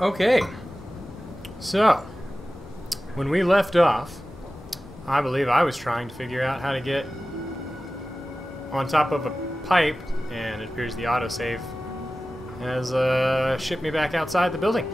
Okay. So, when we left off, I believe I was trying to figure out how to get on top of a pipe, and it appears the autosave has uh, shipped me back outside the building.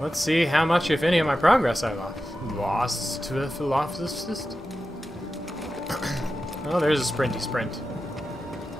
Let's see how much, if any, of my progress I lost. Lost to the lost. oh, there's a sprinty sprint.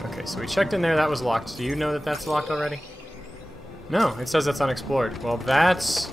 Okay, so we checked in there. That was locked. Do you know that that's locked already? No, it says that's unexplored. Well, that's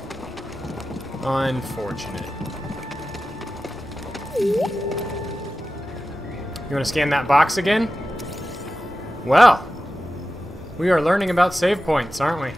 unfortunate. You want to scan that box again? Well, we are learning about save points, aren't we?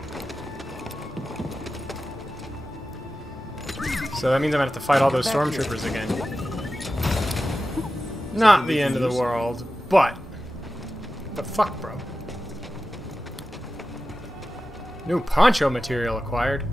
So that means I'm going to have to fight all those stormtroopers again. Not the end of the world, but... The fuck, bro? New poncho material acquired.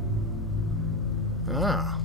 Ah.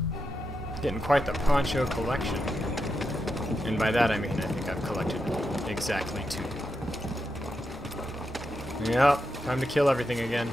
Getting quite the poncho collection. And by that I mean I think I've collected exactly two. Yep, time to kill everything again.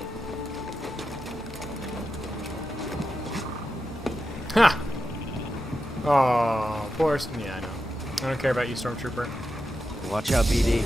Ha! Oh, poor... Yeah, I know. I don't care about you, Stormtrooper. Watch out, BD.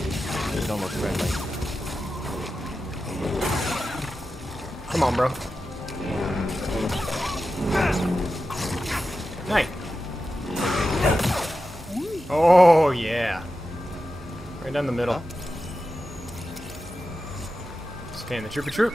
They don't friendly. Come on, bro. Night. Oh, yeah. Right down the middle. Scan the trooper troop.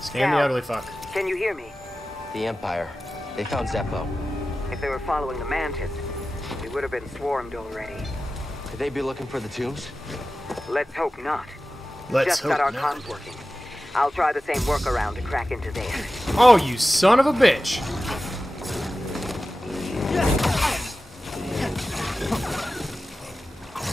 Scan the Cal. ugly fuck. Can you hear me? The Empire. They found Zeffo. If they were following the Mantis, we would have been swarmed already. Could they be looking for the tombs? Let's hope not. Let's Just hope got our not. comms working. I'll try the same workaround to crack into theirs. Oh, you son of a bitch!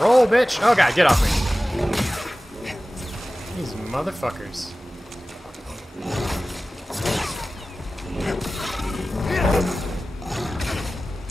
Roll, bitch! Oh god, get off me. These motherfuckers.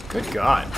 Good god.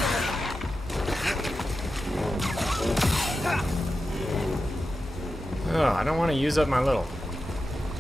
Oh, I don't want to use up my little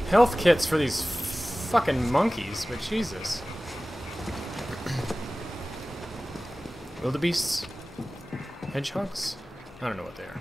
health kits for these fucking monkeys, but Jesus. Wildebeests? Hedgehogs? I don't know what they are.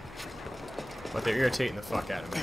But they're irritating the fuck out of me.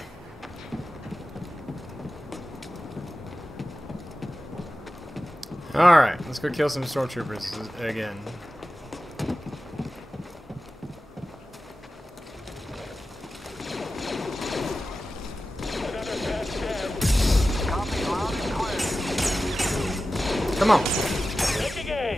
Alright, let's go kill some stormtroopers again.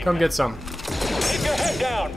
Come get some. Keep your head down.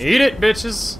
Eat it, bitches!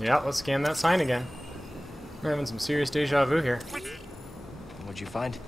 Yeah, let's scan that sign again. We're having some serious deja vu here. What'd you find?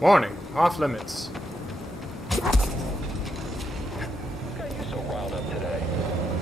Warning, off limits. Got you so riled up today.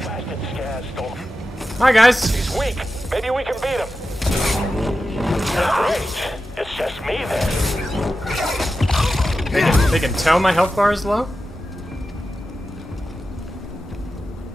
Blasted Skaz stole. Hi, guys! He's weak. Maybe we can beat him. Great. It's just me then. They can, they can tell my health bar is low?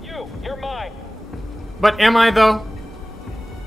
You, you're mine. But am I, though?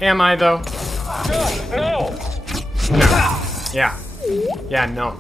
Am I, though? Good. No. No. Yeah. Yeah, no.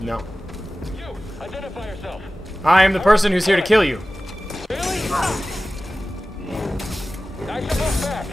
No. You, identify yourself. I am the person who's here to kill you. Really? I should look back.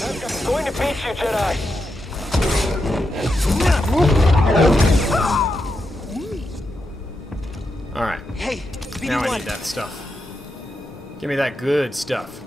I'm going to beat you, Jedi. Alright, Hey, now I need that stuff. Give me that good stuff.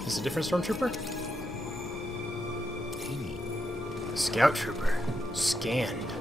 Is this a different stormtrooper? Scout trooper. Scanned.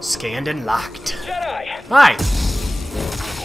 Scanned and locked. Jedi. Hi!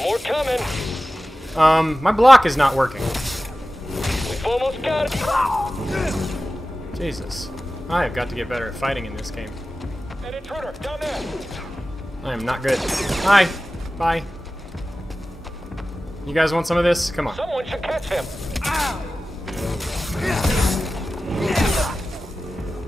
More coming. Um, my block is not working. We've almost got it. Jesus. I have got to get better at fighting in this game. An intruder down there. I am not good. Hi. Bye. You guys want some of this? Come on. Someone should catch him.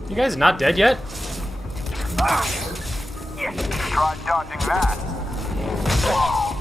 You guys not dead yet? Try dodging that.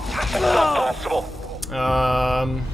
That's not possible. Um.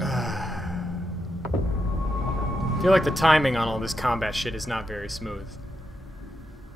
I feel like the timing on all this combat shit is not very smooth.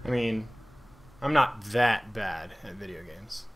I mean, I'm not that bad at video games.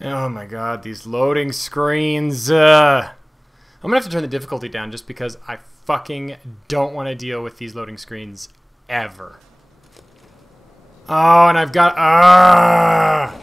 Oh my god, these loading screens. Uh, I'm gonna have to turn the difficulty down just because I fucking don't want to deal with these loading screens ever. Oh, and I've got ah.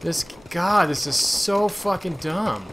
This god, this is so fucking dumb.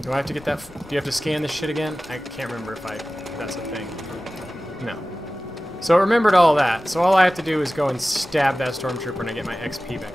Do I have to get that? Do you have to scan this shit again? I can't remember if I that's a thing. No. So I remembered all that. So all I have to do is go and stab that stormtrooper and I get my XP back.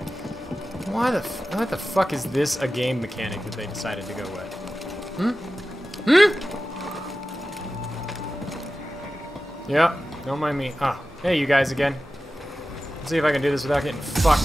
Why the f what the fuck is this a game mechanic that they decided to go with? Hmm? Hmm? Yep. Don't mind me. Ah, hey, you guys again. Let's see if I can do this without getting fucked.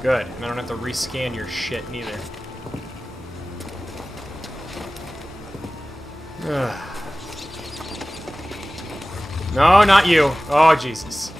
Good. And I don't have to rescan your shit neither. No, not you. Oh, Jesus.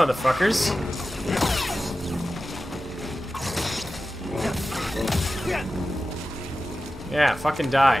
Motherfuckers. Yeah, fucking die.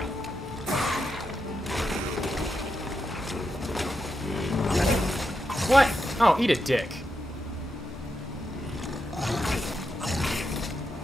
What? Oh, eat a dick.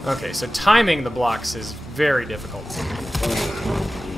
Okay, so timing the blocks is very difficult.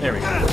There we go.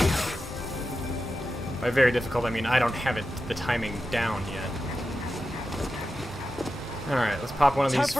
By very difficult, I mean I don't have it the timing down yet. Alright, let's pop one of these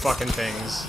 fucking things.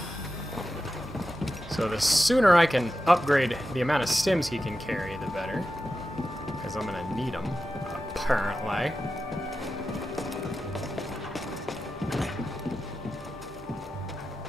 So the sooner I can upgrade the amount of stims he can carry, the better. Because I'm gonna need them, apparently.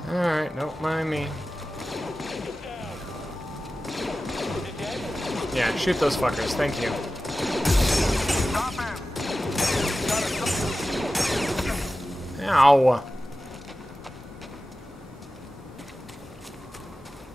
Alright, don't mind me. Yeah, shoot those fuckers, thank you. Ow!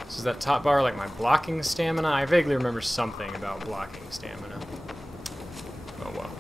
So is that top bar like my blocking stamina? I vaguely remember something about blocking stamina. Oh well.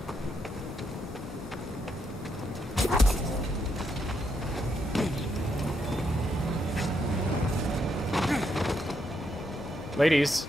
Ladies,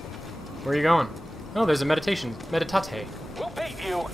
where are you going? Oh, there's a meditation. Meditate. We'll beat you.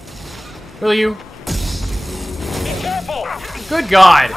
Will you? Be careful. Good God!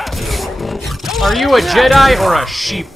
Are you a Jedi or a sheep?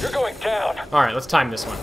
You're going down. Alright, let's time this one.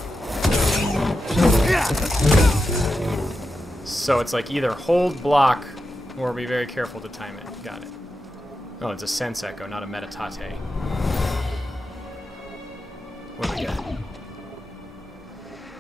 So it's like either hold block or be very careful to time it. Got it. Oh, it's a sense echo, not a meditate. What do we got?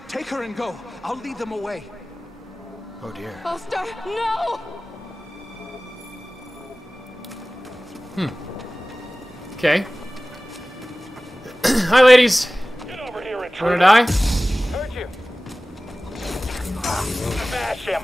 Take her and go. I'll lead them away. Oh dear. Ulster, no! Okay. Hi, ladies. Get over here and Wanna die? Hurt you. Smash him.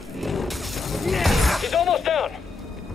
He's almost down.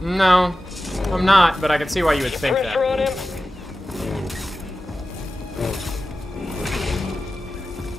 No, I'm not, but I can see why you would think that. on him.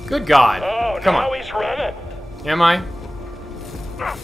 Good God. Oh, Come now on. he's running. Am I?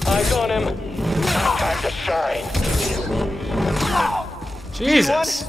Eyes on him. Time to shine. Jesus.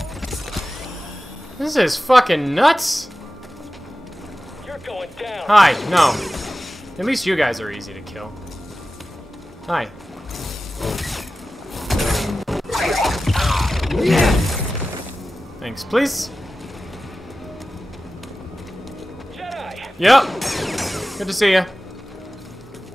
This is fucking nuts. You're going down. Hi, no. At least you guys are easy to kill. Hi. Thanks, please. Jedi. Yep. Good to see you.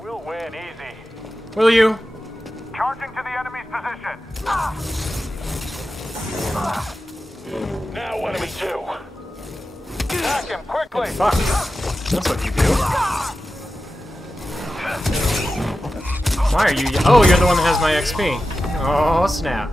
We'll win easy. Will you? Charging to the enemy's position. Ah! Ah! Now what do we do? Attack him quickly. Fuck. That's what you do. Why are you? Oh, you're the one that has my XP. Oh snap.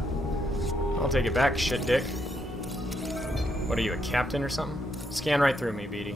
I'll take it back, shit dick. What are you, a captain or something? Scan right through me, BD.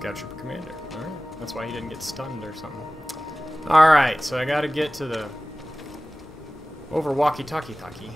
got Trooper Commander. Alright. That's why he didn't get stunned or something. Alright, so I gotta get to the... Over walkie-talkie-talkie.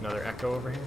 Another echo over here.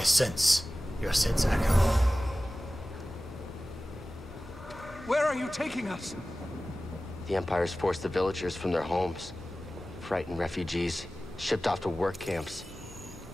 I sense your sense echo. Where are you taking us? The Empire's forced the villagers from their homes. Frightened refugees, shipped off to work camps.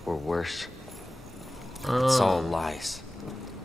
Or worse. It's all ah. lies.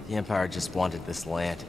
The Empire just wanted this land.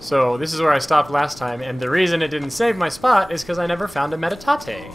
So this is where I stopped last time, and the reason it didn't save my spot is because I never found a meditate.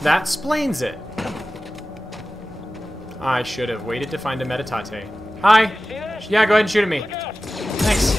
That explains it. I should have waited to find a meditate. Hi. Yeah, go ahead and shoot at me. Thanks.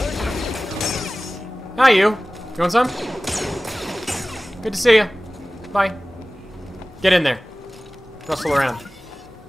Hi, you. You want some? Good to see you. Bye. Get in there. Rustle around.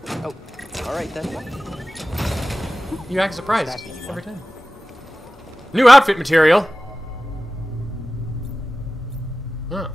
Oh, all right then. You act surprised every time. New outfit material. Huh.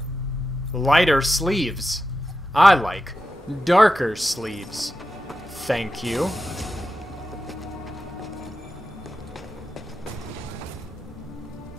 Lighter sleeves. I like darker sleeves. Thank you.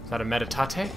Is that a meditate?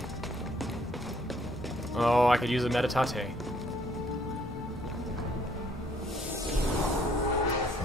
Oh, I could use a meditate.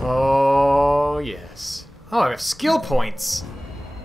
Oh, yes. Oh, I have skill points.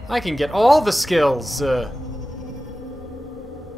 I can get all the skills. Uh,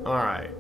Alright.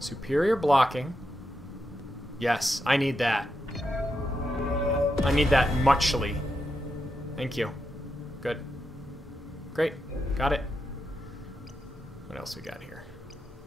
Superior blocking. Yes, I need that. I need that muchly. Thank you. Good. Great. Got it. What else we got here?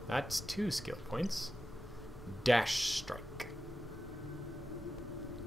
That's two skill points. Dash strike.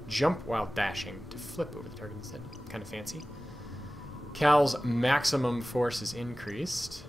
Jump while dashing to flip over the target instead. Kind of fancy. Cal's maximum force is increased.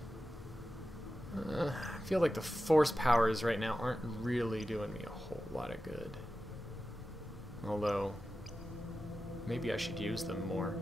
Uh, I feel like the force powers right now aren't really doing me a whole lot of good. Although, maybe I should use them more.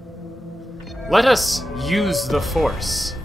Let us use the force.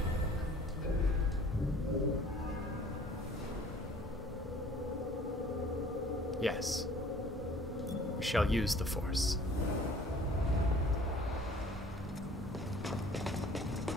Yes. We shall use the force.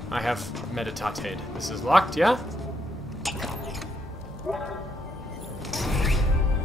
I have meditated. This is locked, yeah?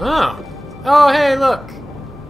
Oh! Oh, hey, look!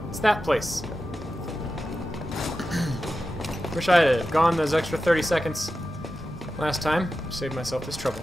It's that place. Wish I had gone those extra 30 seconds last time. Saved myself this trouble.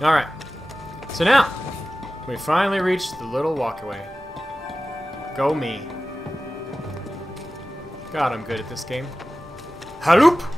Alright. So now, we finally reached the little walkaway. Go me. God, I'm good at this game. Haloop!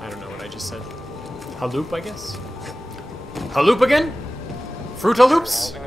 I don't know what I just said. Haloop, I guess? Haloop again? Fruit? Housing?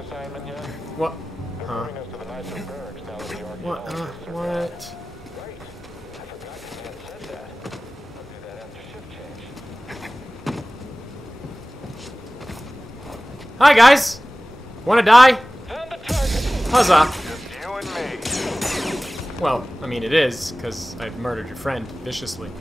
What? Huh? Bring us to the nicer barracks now that the What? Uh, what? Right. I forgot Command said that. I'll do that after shift change. Hi, guys! Wanna die? Huzzah! Just you and me. Well, I mean, it is, because I've murdered your friend viciously.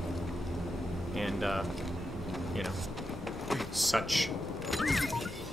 And, uh, you know, such.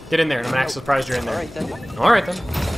Get in there, and I'm actually surprised you're in there. right then. Alright then.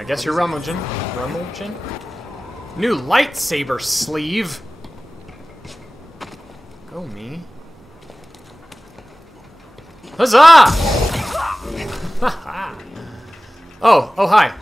I guess you're rummaging. Rummaging? New lightsaber sleeve! Go me. Huzzah! oh, oh hi.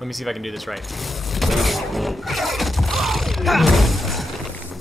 Let me see if I can do this right.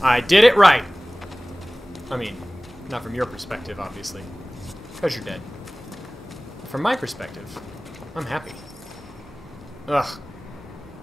I did it right. I mean, not from your perspective, obviously. Because you're dead. From my perspective, I'm happy. Ugh.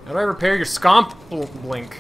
How do I repair your scomp bl blink?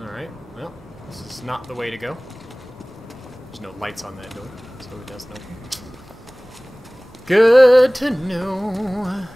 Alright, well, this is not the way to go. There's no lights on that door, so it does nothing. Good to know.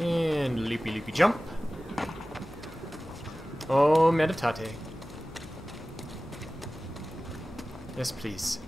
And leapy leapy jump. Oh, meditate. Yes, please.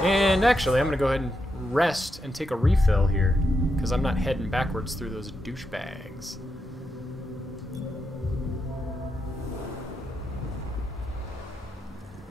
And actually, I'm going to go ahead and rest and take a refill here, because I'm not heading backwards through those douchebags.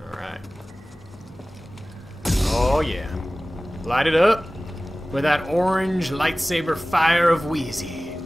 Alright. Oh yeah. Light it up with that orange lightsaber fire of Wheezy.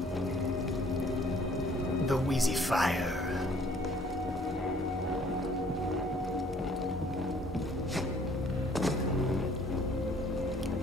The Wheezy fire.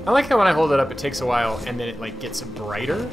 I like how when I hold it up, it takes a while, and then it like gets brighter.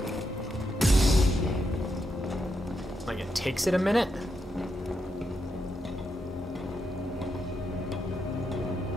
Like it takes it a minute.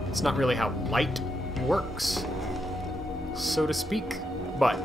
It's not really how light works, so to speak. But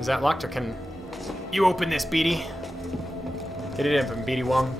is that locked, or can you open this, BD? Get it open, BD Wong.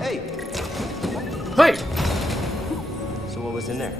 Hey! Hey! So what was in there?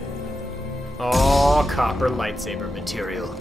Oh, copper lightsaber material.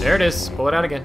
There it is. Pull it out again.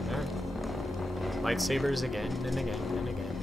Lightsabers again and again and again.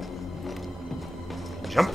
Jump.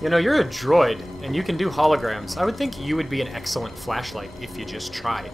You know, you're a droid, and you can do holograms. I would think you would be an excellent flashlight if you just tried.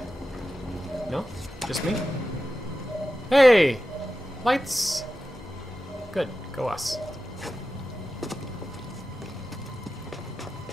No? Just me? Hey! Lights! Good. Go us.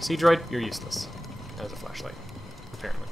See, droid, you're useless as a flashlight, apparently.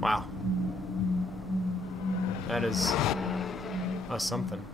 Wow. That is a something.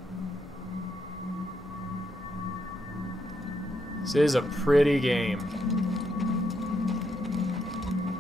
This is a pretty game.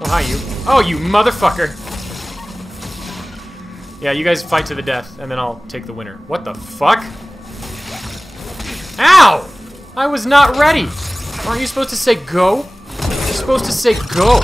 Oh, hi, you. Oh, you motherfucker! Yeah, you guys fight to the death, and then I'll take the winner. What the fuck? I was not ready! Aren't you supposed to say go? You're supposed to say go!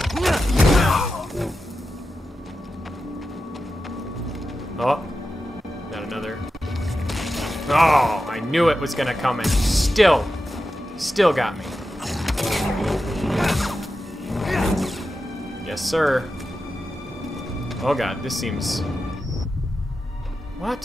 Oh. Got another. Oh, I knew it was gonna come in. Still. Still got me. Yes, sir. Oh god, this seems... What?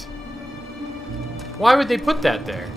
Why would they put that there?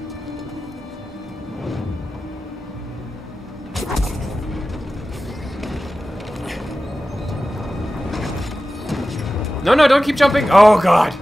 No, no, don't keep jumping. Oh, God.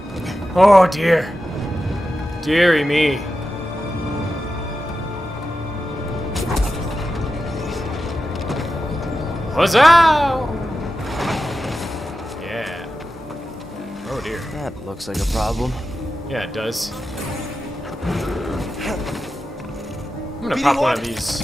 Oh, dear. Deary me. Huzzah! Yeah. Oh, dear. That looks like a problem. Yeah, it does. I'm gonna pop one of these.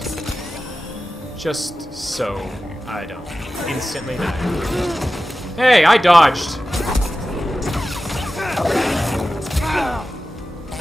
Just so I don't instantly die. Hey, I dodged.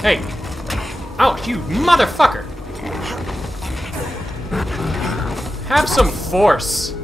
Hey. Oh, you motherfucker. Have some force.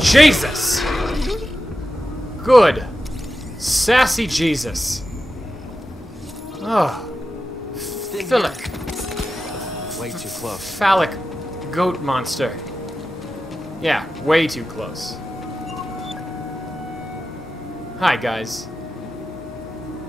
Jesus. Good. Sassy Jesus. Ah. Oh. Philic. Way too close. Phallic goat monster. Yeah, way too close. Hi, guys.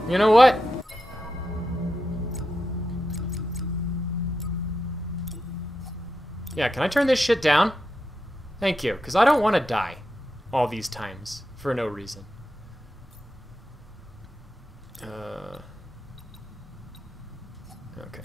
You know what? Yeah, can I turn this shit down? Thank you, because I don't want to die all these times for no reason. Uh, okay.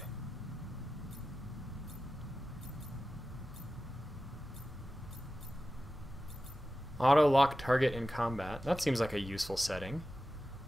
Auto lock target in combat. That seems like a useful setting.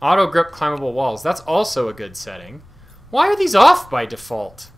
Auto grip climbable walls. That's also a good setting. Why are these off by default?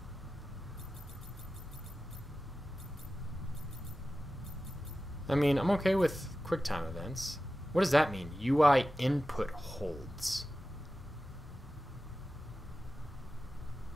I mean, I'm okay with QuickTime events. What does that mean? UI input holds.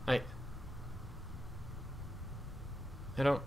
I... I don't...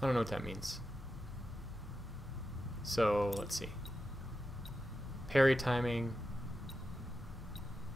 I don't know what that means. So, let's see. Parry timing.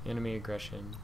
Enemy aggression.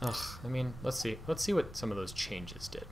Ugh, I mean, let's see. Let's see what some of those changes did.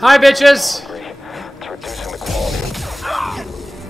Hi, bitches. It's reducing the quality.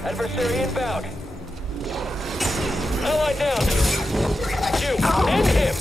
Adversary inbound. Down. You him.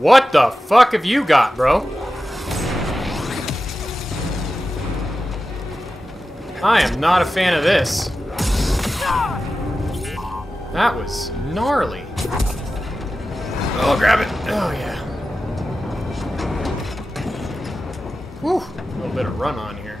What the fuck have you got, bro? I am not a fan of this. That was gnarly. Oh, grab it. Oh, yeah. Whew. A little bit of run on here.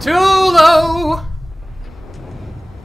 Too low!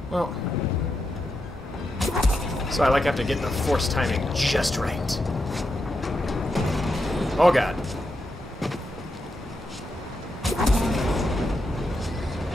Well. So I like have to get the force timing just right. Oh god.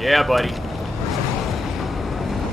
Yeah, buddy.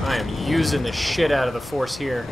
I am using the shit out of the force here.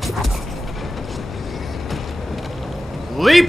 Leap!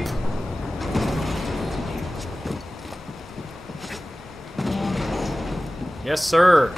Yes, sir.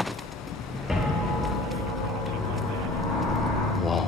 Whoa.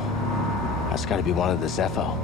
That's gotta be one of the Zeffo.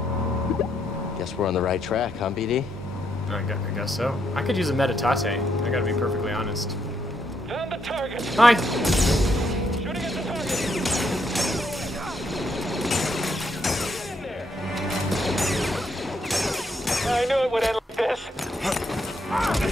Guess we're on the right track, huh, BD? I gu- I guess so. I could use a meditate. I gotta be perfectly honest. Found the target. Hi. Shooting at the target. Get in there. I knew it would end like this.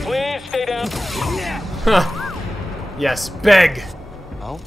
Please stay down. Yes, beg. Oh?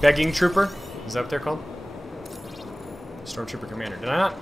Begging trooper. Is that what they're called? Stormtrooper commander. Did I not?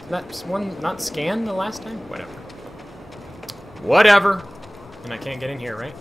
Did that one not scan the last time? Whatever. Whatever. And I can't get in here, right?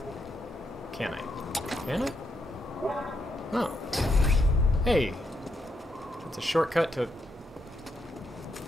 Can I? Can I? Oh. Hey. It's a shortcut to...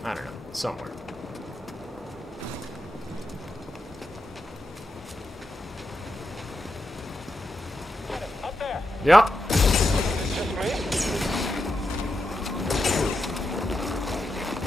I don't know. Somewhere. Yep.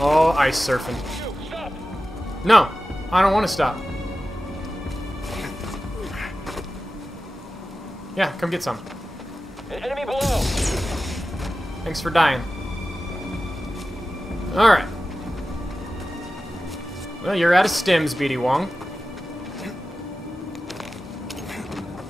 Oh, ice surfing. No, I don't want to stop. Yeah, come get some. An enemy below. Thanks for dying. Alright. Well, you're out of stims, BD Wong.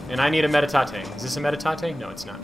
And I need a meditate. Is this a meditate? No, it's not.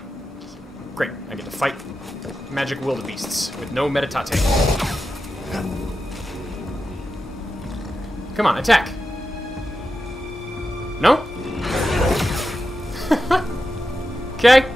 Great, I get to fight magic wildebeests with no meditate. Come on, attack! Okay.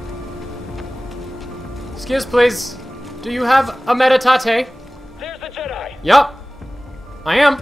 Excuse, please. Do you have a meditate? There's the Jedi. Yup. I am.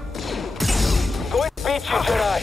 Going to beat you, Jedi.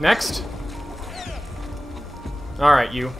Next. Alright, you.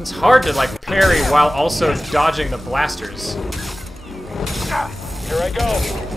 It's hard to, like, parry while also dodging the blasters. Here I go.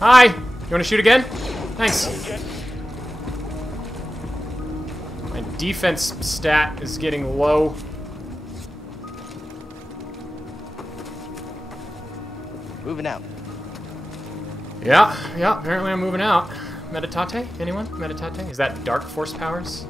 Hi! You wanna shoot again? Thanks. My defense stat is getting low. Moving out. Yeah, yeah, apparently I'm moving out. Meditate? Anyone? Meditate? Is that dark force powers?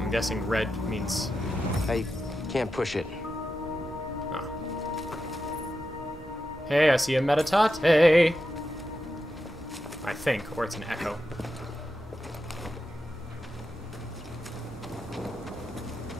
I'm guessing red means... I can't push it. Hey, I see a meditate! I think, or it's an echo.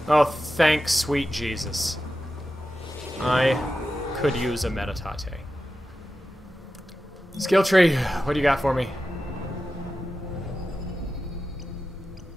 Oh, thank sweet Jesus. I could use a meditate. Skill tree, what do you got for me?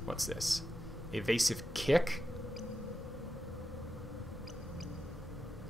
What's this? Evasive kick?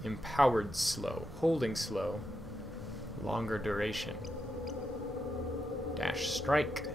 Empowered slow. Holding slow. Longer duration. Dash strike.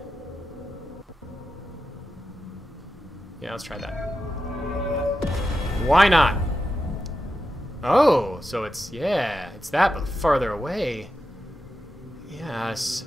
Yeah, let's try that. Why not? Oh, so it's, yeah, it's that, but farther away. Yes.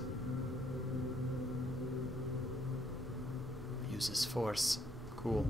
Uses force. Cool.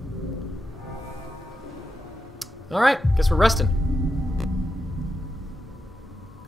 Alright, guess we're resting.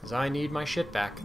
Because I need my shit back.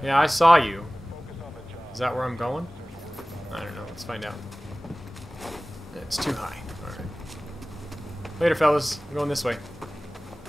Yeah, I saw you. Is that where I'm going? I don't know. Let's find out. It's too high. Alright. Later, fellas. I'm going this way.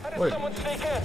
How did Wait. someone sneak in?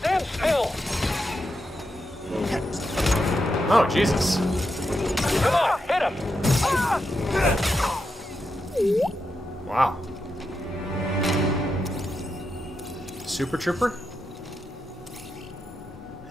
Stand still! Oh, Jesus. Come on, hit him! Wow. Super Trooper?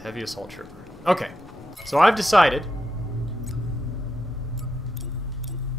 Heavy Assault Trooper. Okay. So I've decided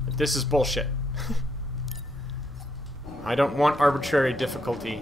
that this is bullshit. I don't want arbitrary difficulty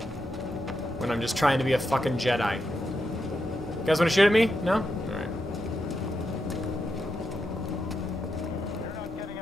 when I'm just trying to be a fucking Jedi. You guys want to shoot at me? No? Alright.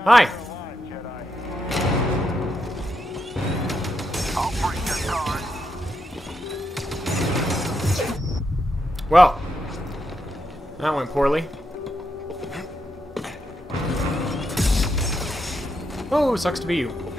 Hi! Well, that went poorly. Oh, sucks to be you.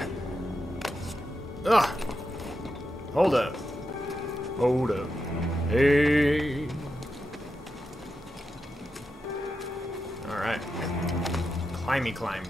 Ugh. Hold up. Hold up. Hey. Alright. Climby climb.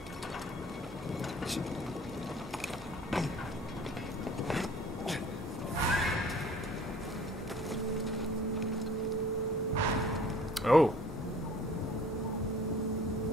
Oh.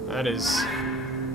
That is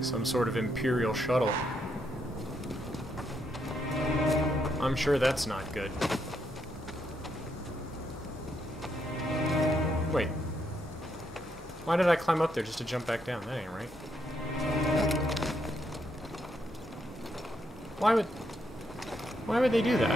some sort of Imperial shuttle. I'm sure that's not good. Wait. Why did I climb up there just to jump back down? That ain't right. Why would... Why would they do that?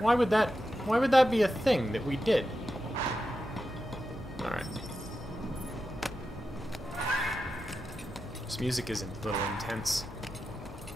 Why would that... Why would that be a thing that we did? This music is a little intense.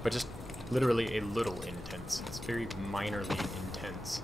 But just literally a little intense. It's very minorly intense.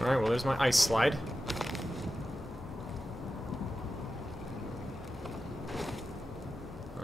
Alright, well there's my ice slide.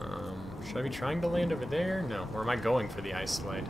Um, should I be trying to land over there? No. Or am I going for the ice slide?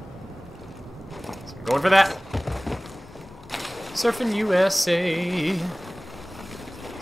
So I'm going for that! Surfing USA.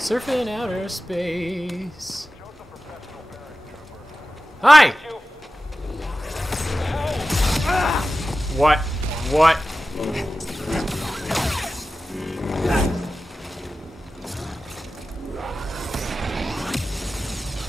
Surfing outer space. Hi! What? What?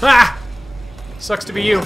Ah! Sucks to be you.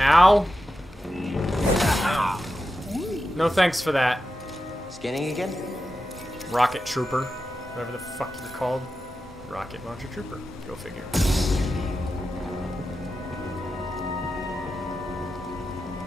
Ow. No thanks for that. Scanning again? Rocket Trooper. Whatever the fuck you're called. Rocket Launcher Trooper. Go figure.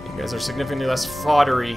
You guys are significantly less foddery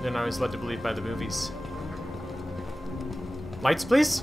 than I was led to believe by the movies. Lights, please?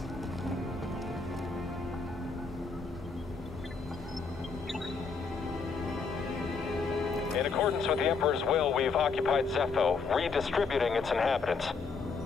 In accordance with the Emperor's will, we've occupied Zeffo, redistributing its inhabitants.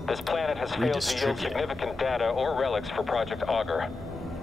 This planet has failed to yield significant data or relics for Project Augur.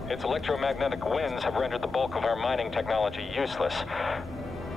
Its electromagnetic winds have rendered the bulk of our mining technology useless.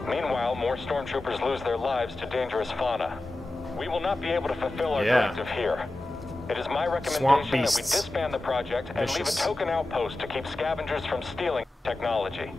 Meanwhile, more stormtroopers lose their lives to dangerous fauna. We will not be able to fulfill our Yeah. directive here. It is my recommendation that we disband the project and leave a token outpost to keep scavengers from stealing technology.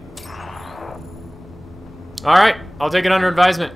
Alright, I'll take it under advisement.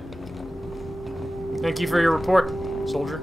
Thank you for your report, soldier.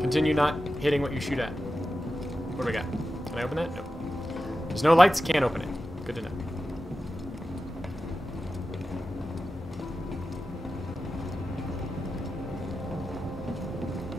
Continue not hitting what you shoot at. What do we got? Can I open that? No. There's no lights, can't open it. Good to know.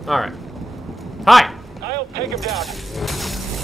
Alright. Hi! I'll take him down.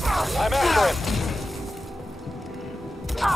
I'm after him.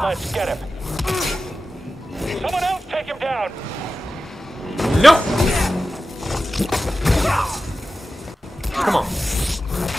Let's get him. Nope! Come on.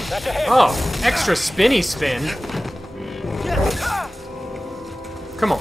That's a hit. Oh, extra spinny spin. Come on.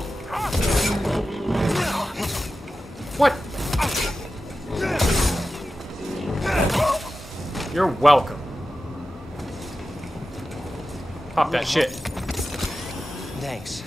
What? You're welcome. Pop that shit. Thanks.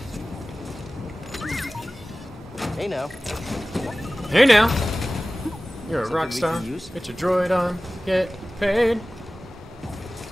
Hey now. Hey now. You're a Something rock star. Get your droid on. Get paid.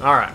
Alright.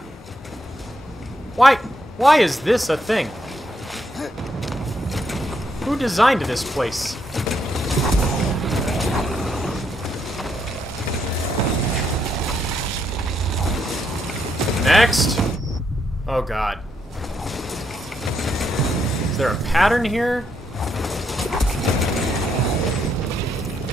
Why? Why is this a thing? Who designed this place? Next! Oh god. Is there a pattern here?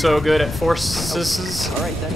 So good at forces. All right then.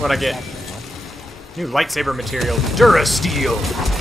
What'd I get? New lightsaber material. Durasteel.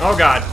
Oh god.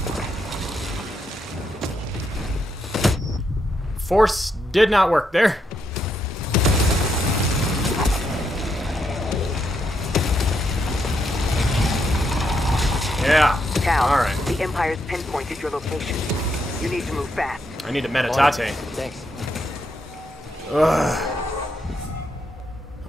Force did not work there. Yeah. Cal, Alright. the Empire's pinpointed your location. You need to move fast. I need a meditate. Thanks. Ugh.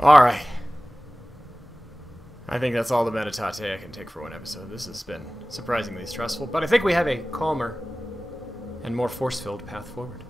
Alright. I think that's all the meditate I can take for one episode. This has been surprisingly stressful, but I think we have a calmer and more force filled path forward.